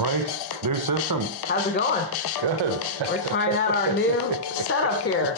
Right, new system. How's it going? Good. We're trying out our new setup here.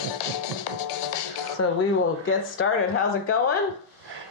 So we will get started. How's it going?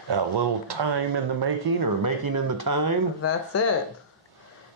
A little time in the making or making in the time. That's it.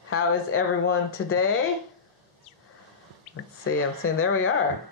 How is everyone today? Let's see, I'm seeing there we are.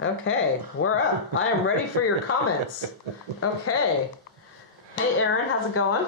Okay, we're up. I am ready for your comments. Okay. Hey Aaron, how's it going?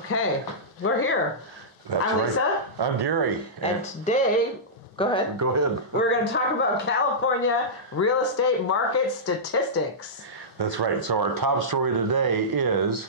Okay, we're here. That's I'm right. Lisa, I'm Gary. and today, go ahead. Go ahead. We're going to talk about California real estate market statistics. That's right. So our top story today is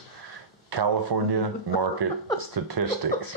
California market statistics.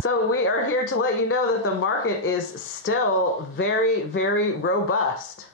So we are here to let you know that the market is still very, very robust.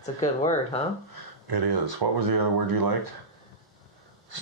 It's a good word, huh? It is. What was the other word you liked?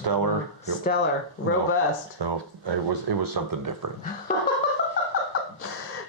Stellar. Stellar, robust. No, it was it was something different.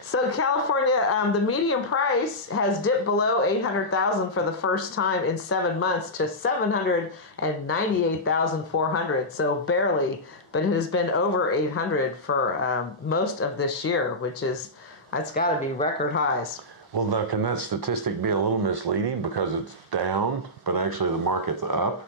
So California, um, the median price has dipped below eight hundred thousand for the first time in seven months to seven hundred and ninety-eight thousand four hundred. So barely, but it has been over eight hundred for um, most of this year, which is that's got to be record highs. Well, now, can that statistic be a little misleading because it's down, but actually the market's up?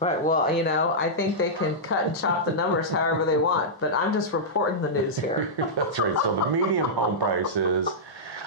Right. Well, you know, I think they can cut and chop the numbers however they want, but I'm just reporting the news here. That's right. So the median home price is,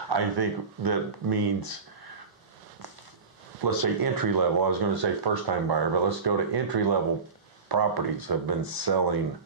I think that means, let's say entry level. I was going to say first time buyer, but let's go to entry level properties have been selling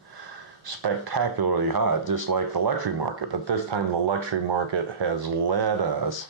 spectacularly hot, just like the luxury market. But this time the luxury market has led us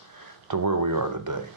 to where we are today.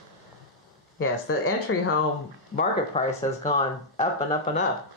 Yes, the entry home market price has gone up and up and up.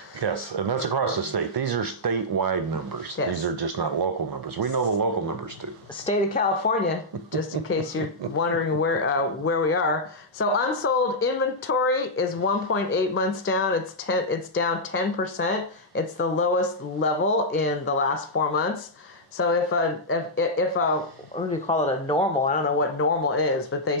Yes, and that's across the state. These are statewide numbers. Yes. These are just not local numbers. We know the local numbers too. State of California, just in case you're wondering where uh, where we are. So unsold inventory is 1.8 months down. It's 10. It's down 10 percent. It's the lowest level in the last four months. So if a if if a what do we call it a normal? I don't know what normal is, but they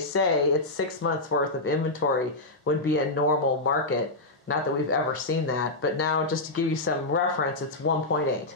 say it's six months worth of inventory would be a normal market. Not that we've ever seen that, but now just to give you some reference, it's 1.8.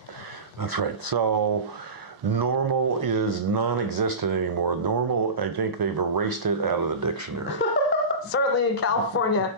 That's right. So normal is non-existent anymore. Normal, I think they've erased it out of the dictionary. certainly in California.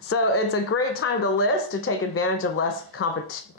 So it's a great time to list to take advantage of less compet-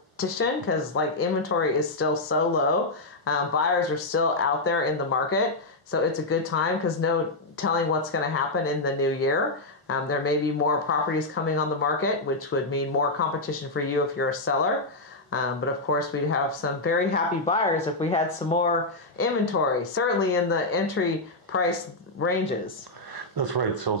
competition because like inventory is still so low. Um, buyers are still out there in the market. So it's a good time because no telling what's going to happen in the new year. Um, there may be more properties coming on the market, which would mean more competition for you if you're a seller. Um, but of course, we'd have some very happy buyers if we had some more inventory, certainly in the entry price ranges. That's right. So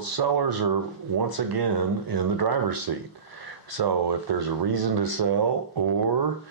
sellers are once again in the driver's seat. So if there's a reason to sell, or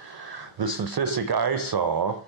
the statistic I saw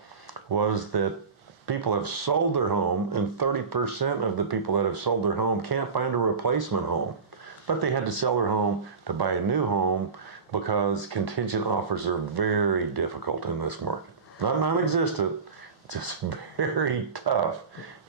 was that people have sold their home, and 30% of the people that have sold their home can't find a replacement home. But they had to sell their home to buy a new home because contingent offers are very difficult in this market. Not non existent, just very tough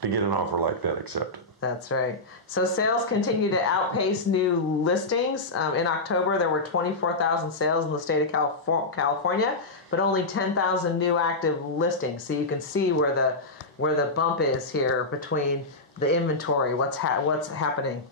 to get an offer like that accepted. That's right. So sales continue to outpace new listings. Um, in October, there were 24,000 sales in the state of Califor- California, but only 10,000 new active listings. So you can see where the where the bump is here between the inventory. What's ha- what's happening?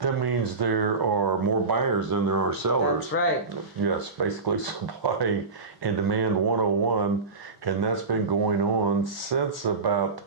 That means there are more buyers than there are sellers. That's right. Yes, basically supply and demand 101, and that's been going on since about,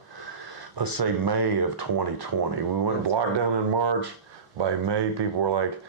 let's say, May of 2020. We went locked down in March. By May, people were like,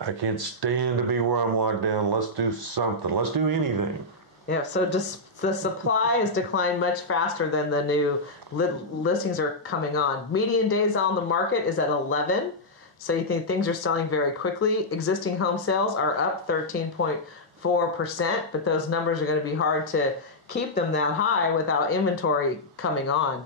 I can't stand to be where I'm locked down. Let's do something. Let's do anything. Yeah, so just the supply has declined much faster than the new li- listings are coming on. Median days on the market is at 11. So you think things are selling very quickly. Existing home sales are up 13.4%, but those numbers are going to be hard to keep them that high without inventory coming on.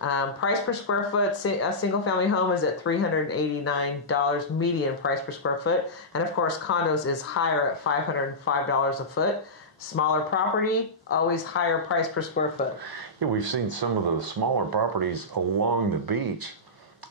Um, price per square foot, a single family home is at $389 median price per square foot. And of course, condos is higher at $505 a foot. Smaller property, always higher price per square foot. Yeah, we've seen some of the smaller properties along the beach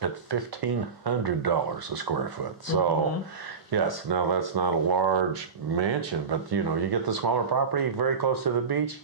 at fifteen hundred dollars a square foot. So, Yes, now that's not a large mansion, but you know, you get the smaller property very close to the beach,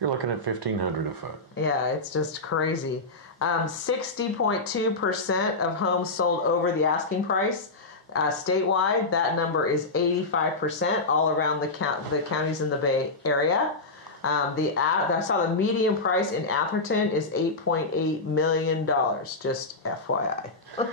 you're looking at fifteen hundred a foot. Yeah, it's just crazy. Um, 60.2% of homes sold over the asking price. Uh, statewide, that number is 85% all around the, count, the counties in the Bay Area. Um, the I saw the median price in Atherton is $8.8 million, just FYI.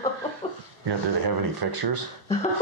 yeah, did they have any pictures? I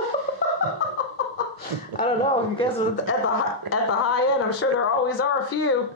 don't know. Because at at the at the high end, I'm sure there always are a few.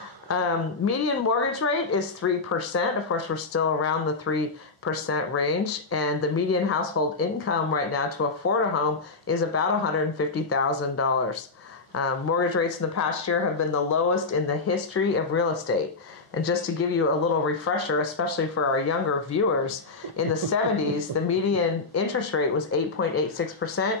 Um, median mortgage rate is 3%. Of course, we're still around the 3% range. And the median household income right now to afford a home is about $150,000. Um, mortgage rates in the past year have been the lowest in the history of real estate. And just to give you a little refresher, especially for our younger viewers, in the 70s, the median interest rate was 8.86%,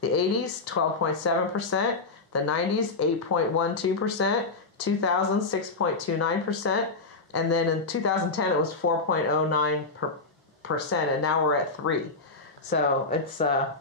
the 80s, 12.7%, the 90s, 8.12%, 2000, 6.29%, and then in 2010 it was 4.09 percent, and now we're at three. So it's uh,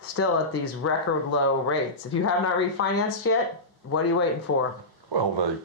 still at these record low rates. If you have not refinanced yet, what are you waiting for? Well, the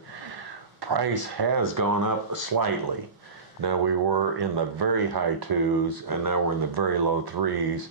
price has gone up slightly. Now we were in the very high twos, and now we're in the very low threes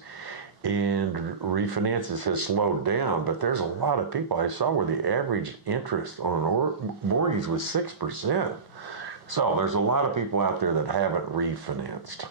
and refinances has slowed down, but there's a lot of people I saw where the average interest on an mortgage was 6%. So there's a lot of people out there that haven't refinanced.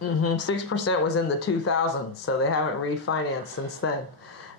Mm-hmm. 6% was in the 2000s, so they haven't refinanced since then.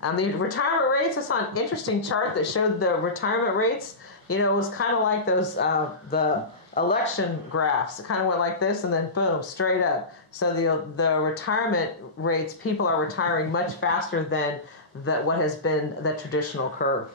Um, the retirement rates, I saw an interesting chart that showed the retirement rates. You know, it was kind of like those, uh, the election graphs. It kind of went like this and then boom, straight up. So the the retirement rates, people are retiring much faster than that what has been the traditional curve.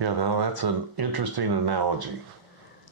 Yeah, now that's an interesting analogy.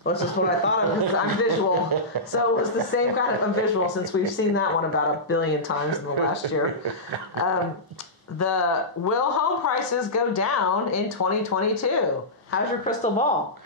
Well, it's just what I thought of because I'm visual. So it was the same kind of visual since we've seen that one about a billion times in the last year. Um, the will home prices go down in 2022? How's your crystal ball?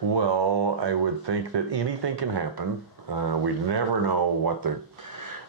Well, I would think that anything can happen. Uh, we never know what the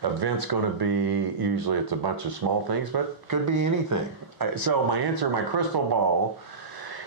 event's going to be. Usually it's a bunch of small things, but could be anything. I, so my answer, my crystal ball,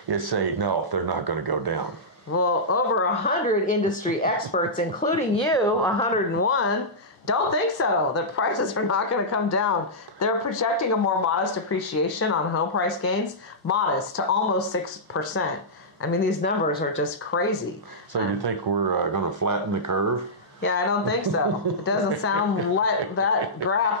is say no, they're not going to go down. Well, over 100 industry experts, including you, 101, don't think so. The prices are not going to come down. They're projecting a more modest appreciation on home price gains, modest to almost 6%. I mean, these numbers are just crazy. So you think we're uh, going to flatten the curve? Yeah, I don't think so. it doesn't sound like that graph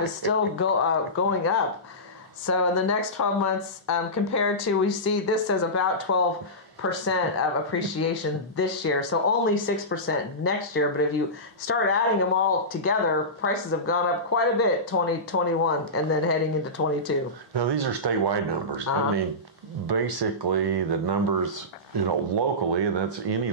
is still go, uh, going up. So in the next 12 months, um, compared to, we see this says about 12% of appreciation this year. So only 6% next year. But if you start adding them all together, prices have gone up quite a bit 2021 and then heading into 22. Now, these are statewide numbers. Uh-huh. I mean, basically, the numbers, you know, locally, and that's any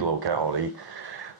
locality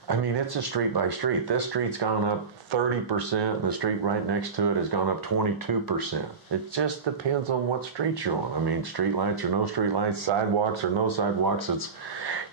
I mean, it's a street by street. This street's gone up 30%, and the street right next to it has gone up 22%. It just depends on what street you're on. I mean, street lights or no street lights, sidewalks or no sidewalks. It's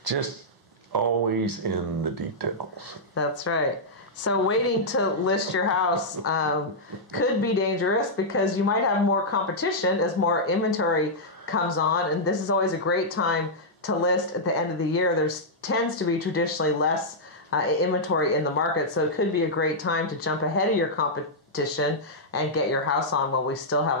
just always in the details. That's right. So, waiting to list your house um, could be dangerous because you might have more competition as more inventory comes on, and this is always a great time to list at the end of the year. There's tends to be traditionally less uh, inventory in the market. So it could be a great time to jump ahead of your competition and get your house on while we still have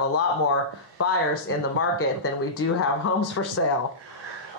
a lot more buyers in the market than we do have homes for sale.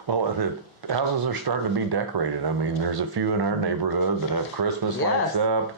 Well, the houses are starting to be decorated. I mean, there's a few in our neighborhood that have Christmas yes. lights up.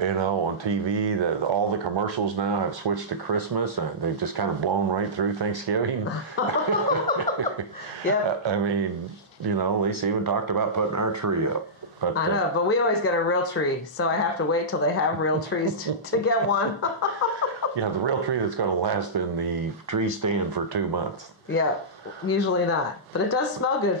You know, on TV, that all the commercials now have switched to Christmas, and they've just kind of blown right through Thanksgiving. yeah. I mean, you know, Lisa even talked about putting our tree up. But, I know, uh, but we always get a real tree, so I have to wait till they have real trees to, to get one. yeah, the real tree that's going to last in the tree stand for two months. Yeah, usually not. But it does smell good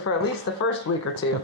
for at least the first week or two.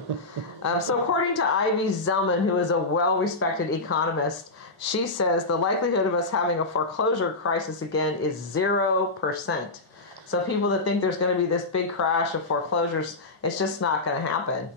um, so, according to Ivy Zelman, who is a well respected economist, she says the likelihood of us having a foreclosure crisis again is 0%. So, people that think there's going to be this big crash of foreclosures, it's just not going to happen.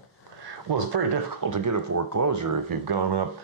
Well, it's very difficult to get a foreclosure if you've gone up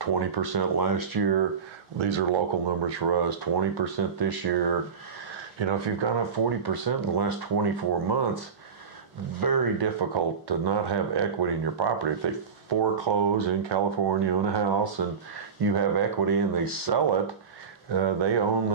20% last year. These are local numbers for us, 20% this year. You know, if you've gone up 40% in the last 24 months, very difficult to not have equity in your property. If they foreclose in California on a house and you have equity and they sell it, uh, they own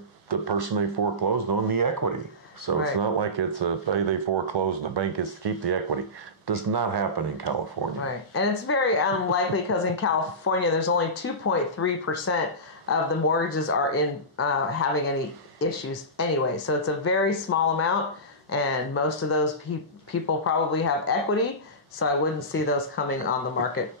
the, the person they foreclosed on the equity. So Right. it's not like it's a, hey, they foreclosed and the bank gets to keep the equity. Does not happen in California. Right. And it's very unlikely because in California, there's only 2.3% of the mortgages are in uh, having any issues anyway. So it's a very small amount, and most of those pe- people probably have equity. So I wouldn't see those coming on the market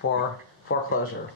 for foreclosure.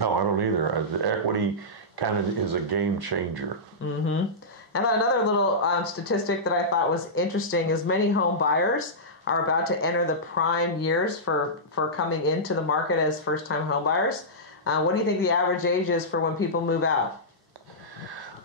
No, I don't either. I, the equity kind of is a game changer. And another little um, statistic that I thought was interesting is many home buyers are about to enter the prime years for, for coming into the market as first time home buyers. Uh, what do you think the average age is for when people move out?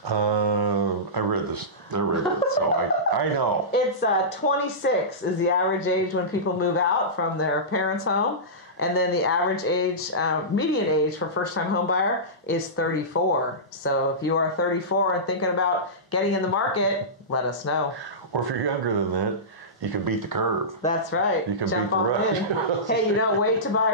Uh, I read this. It, so I, I know. It's uh, 26 is the average age when people move out from their parents' home. And then the average age, uh, median age for first time home buyer is 34. So if you are 34 and thinking about getting in the market, let us know. Or if you're younger than that, you can beat the curve. That's right. You can Jump beat the rush. hey, you don't wait to buy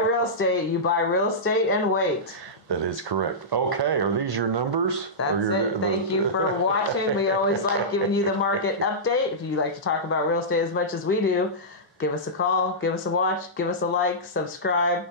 real estate. You buy real estate and wait. That is correct. Okay, are these your numbers? That's your- it. Thank you for watching. We always like giving you the market update. If you like to talk about real estate as much as we do, give us a call, give us a watch, give us a like, subscribe.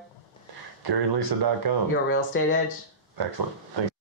GaryandLisa.com. Your real estate edge. Excellent. Thanks.